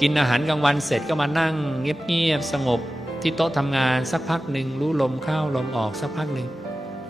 กินอาหารกลางวันเสร็จก็มานั่ง เงียบๆสงบที่โต๊ะทำงานสักพักหนึ่งรู้ลมเข้าลมออกสักพักหนึ่ง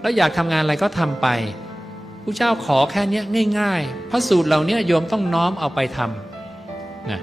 แล้วอยากทำงานอะไรก็ทำไปผู้เจ้าขอแค่นี้ง่ายๆ พระสูตรเหล่านี้โยมต้องน้อมเอาไปทำนะ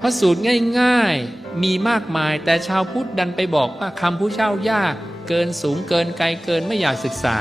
พระสูตรง่ายๆมีมากมายแต่ชาวพุทธดันไปบอกว่าคำผู้เจ้ายากเกินสูงเกินไกลเกินไม่อยากศึกษา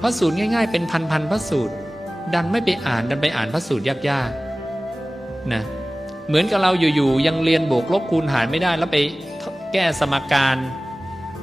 พระสูตรง่ายๆ เป็นพันๆพระสูตร ดันไม่ไปอ่านดันไปอ่านพระสูตรยากๆนะ เหมือนกับเราอยู่ๆยังเรียนบวกลบคูณหารไม่ได้ แล้วไปแก้สมการ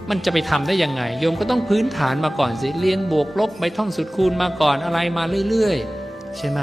มันจะไปทำได้ยังไงโยมก็ต้องพื้นฐานมาก่อนสิเรียนบวกลบไปท่องสุดคูณมาก่อนอะไรมาเรื่อยๆ ใช่ไหม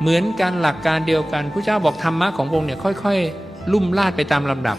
เหมือนกันหลักการเดียวกันผู้เจ้าบอกธรรมะของพระองค์เนี่ยค่อยๆ ลุ่มลาดไปตามลำดับ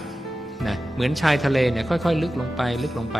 นะเหมือนชายทะเลเนี่ยค่อยๆ ลึกลงไปลึกลงไป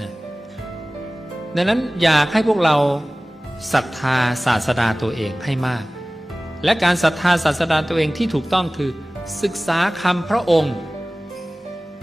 นะดังนั้นอยากให้พวกเราศรัทธาศาสดาตัวเองให้มาก และการศรัทธาศาสดาตัวเองที่ถูกต้องคือ ศึกษาคำพระองค์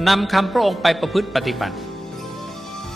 นำคำพระองค์ไปประพฤติปฏิบัติ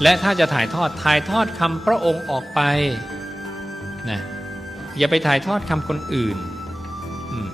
และถ้าจะถ่ายทอดถ่ายทอดคำพระองค์ออกไปนะอย่าไปถ่ายทอดคำคนอื่น อืม